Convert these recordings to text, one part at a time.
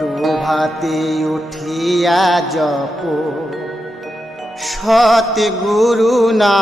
প্রভাতে উঠিয়া জপ। সত গুরু না।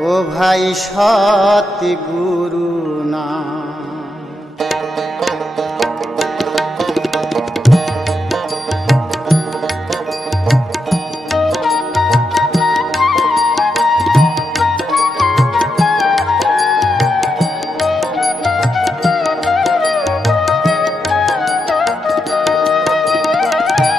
ও ভাই সত গুরু না।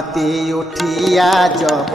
প্রভাতে উঠিয়া জপ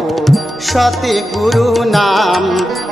সত গুরু নাম,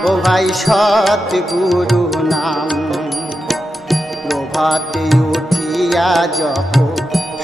ও ভাই সত গুরু নাম। প্রভাতে উঠিয়া জপ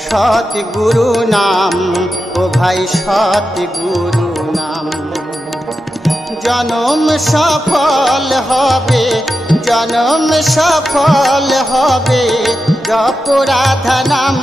সত গুরু নাম, ও ভাই সত গুরু নাম। জনম সফল হবে, জনম সফল হবে। জপ রাধা নাম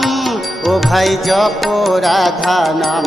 ও ভাই জপ রাধা নাম।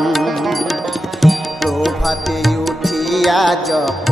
প্রভাতে উঠিয়া জপ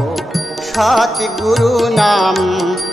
সত গুরু নাম।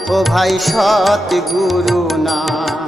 ও ভাই সত গুরু নাম।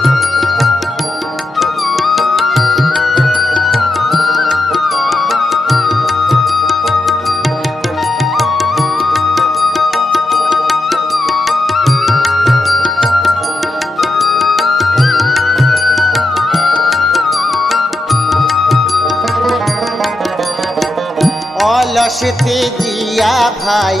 জিয়া ভাই,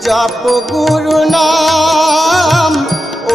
জপ গুরু নাম।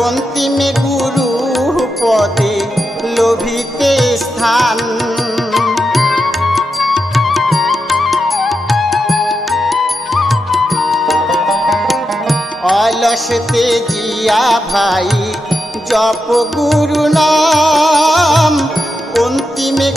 অন্তিমে গুরু পদে লোভিতে স্থান। অলসতে জিয়া ভাই, জপ গুরু নাম। অন্তিমে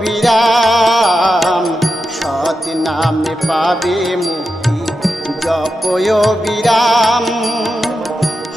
বিরাম, সৎ নামে পাবে মুক্তি জপয় বিরাম।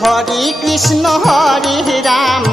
হরে কৃষ্ণ, হরে রাম,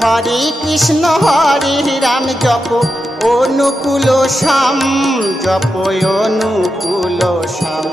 হরে কৃষ্ণ, হরে রাম, জপ অনুকূল শাম জপ অনুকূল শাম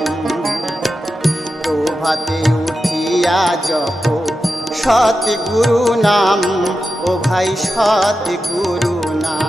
প্রভাতে উঠিয়া জপ সত গুরু নাম, ও ভাই সত গুরু নাম।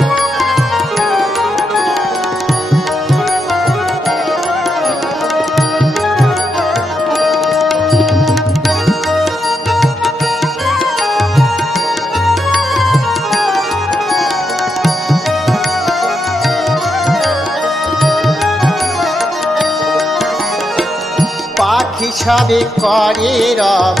সবে করে রব।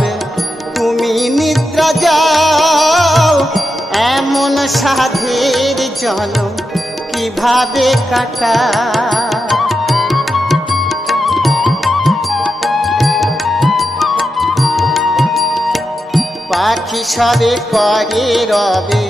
তুমি নিদ্রা যাও, এমন সাধের জন কীভাবে কাটা পাখি সবে করে রবে,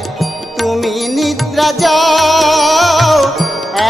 তুমি নিদ্রা যাও,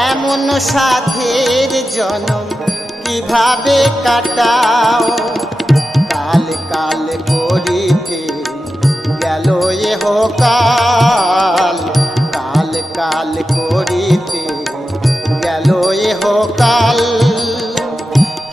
এমন সাধের জনম কীভাবে কাটাও? কাল কাল করিতে গেল এহ কাল। কাল কাল করিতে গেল এহ কাল।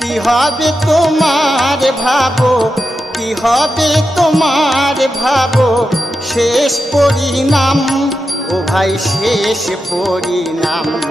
কি হবে তোমার ভাবো? কি হবে তোমার ভাবো? শেষ পরিণাম, ও ভাই শেষ পরিণাম।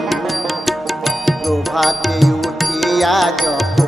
প্রভাতে উঠিয়া জপ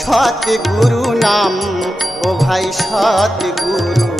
সত গুরু নাম ও ভাই সত গুরু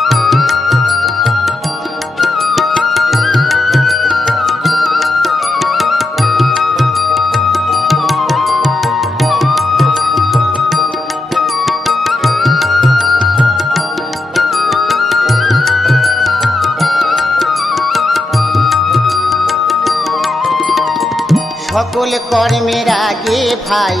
সকল কর্মের আগে ভাই।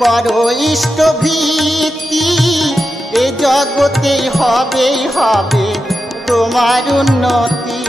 করো ইষ্ট ভীতি, এ জগতে হবেই হবে তোমার উন্নতি।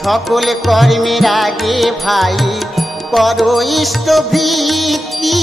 সকল কর্মের আগে ভাই করো ইষ্ট ভীতি,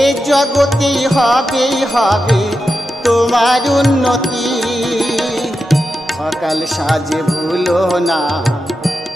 এ জগতে হবে হবে তোমার উন্নতি। সকাল সাজে ভুলো না।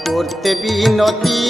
করতে বিনতি,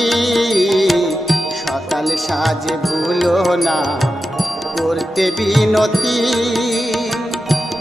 সকাল সাজে ভুলো না। করতে বিনতি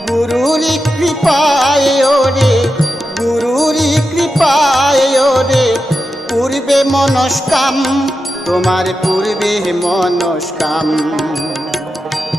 গুরুর কৃপায় ওরে গুরুর কৃপায় ওরে। পূর্বে মনস্কাম, তোমার পূর্বে মনস্কাম।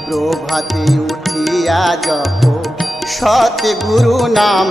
প্রভাতে উঠিয়া জপ সৎ গুরু নাম,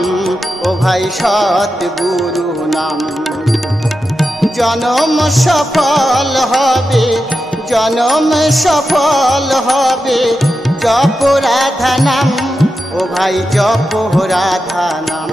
ও ভাই সৎ গুরু নাম। জনম সফল হবে, জনম সফল হবে, জপ রাধা নাম, ও ভাই জপ রাধা নাম।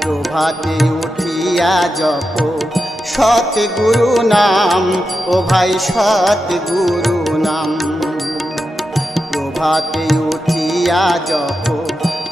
প্রভাতে উঠিয়া জপ, সৎ গুরু নাম, ও ভাই সৎ গুরু নাম। প্রভাতে উঠিয়া জপ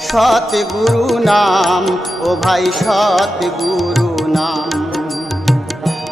সৎ গুরু নাম, ও ভাই সৎ গুরু নাম।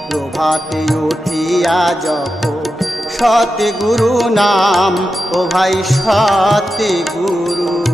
প্রভাতে উঠিয়া জপ সৎ গুরু নাম, ও ভাই সৎ গুরু